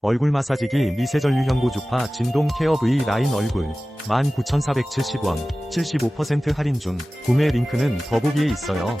얼굴 마사지기 미세전류형 고주파 진동 케어 V 라인 얼굴 19,470원 75% 할인 중 구매 링크는 더보기에 있어요.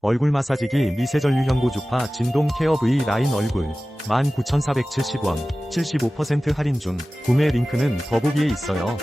얼굴 마사지기 미세전류형 고주파 진동 케어 V 라인 얼굴 19,470원 75% 할인 중 구매 링크는 더보기에 있어요.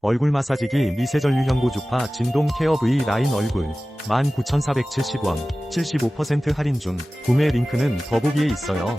얼굴 마사지기 미세전류형 고주파 진동 케어 V 라인 얼굴 19,470원 75% 할인 중 구매 링크는 더보기에 있어요.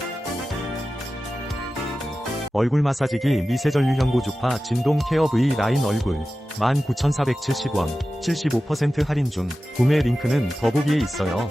얼굴 마사지기 미세전류형 고주파 진동 케어 V 라인 얼굴 19,470원 75% 할인 중 구매 링크는 더보기에 있어요.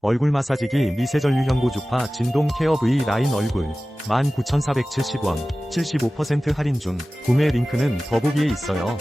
얼굴 마사지기 미세전류형 고주파 진동 케어 V 라인 얼굴. 19,470원. 75% 할인 중 구매 링크는 더보기에 있어요.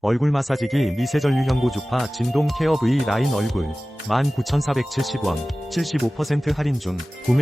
얼굴 마사지기 미세전류형 고주파 진동 케어 V 라인 얼굴. 19,470원. 75% 할인 중 구매